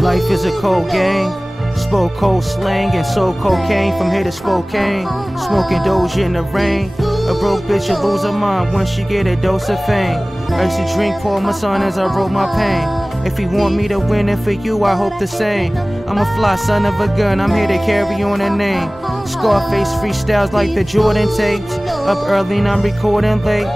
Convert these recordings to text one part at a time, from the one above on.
Life is a cold game. Spoke cold slang and sold cocaine from here to Spokane. Smoking Doja in the rain. A broke bitch will lose her mind once she get a dose of fame. I used to drink Paul Masson as I wrote my pain. If you want me to win it for you, I hope the same. I'm a fly son of a gun, I'm here to carry on a name. Scarface freestyles like the Jordan tapes. Up early and I'm recording late.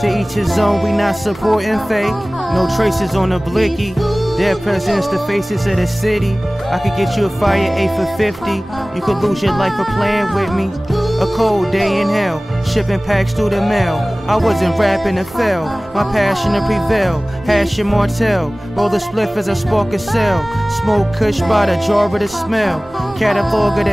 To each his own, we not supporting fake. No traces on the blicky. Dead presidents, the faces of the city. I could get you a fire 8 for 50. You could lose your life for playing with me. A cold day in hell, shipping packs through the mail. I wasn't rapping to fail, my passion to prevail. Hash and Martell, roll the spliff as I spark a cell. Smoke kush by the jar of the smell. Catalog of the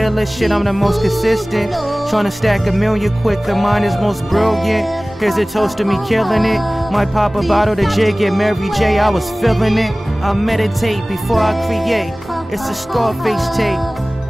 illest shit, I'm the most consistent. Trying to stack a million quick, the mind is most brilliant. Here's a toast to me killing it. Might pop a bottle to J, get Mary J, I was feeling it. I meditate before I create. It's a Scarface tape.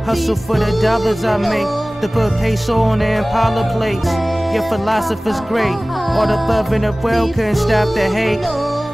Hustle for the dollars I make. To put Payso on the Impala plates. Your philosopher's great. All the love in the world couldn't stop the hate.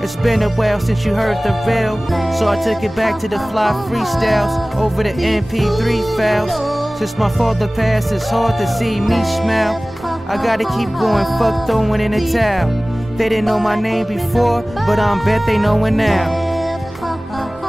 It's been a while since you heard the real, so I took it back to the fly freestyles over the MP3 files. Since my father passed, it's hard to see me smile. I gotta keep going, fuck throwing in the towel. They didn't know my name before, but I'm bet they know it now.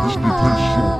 This be Payso.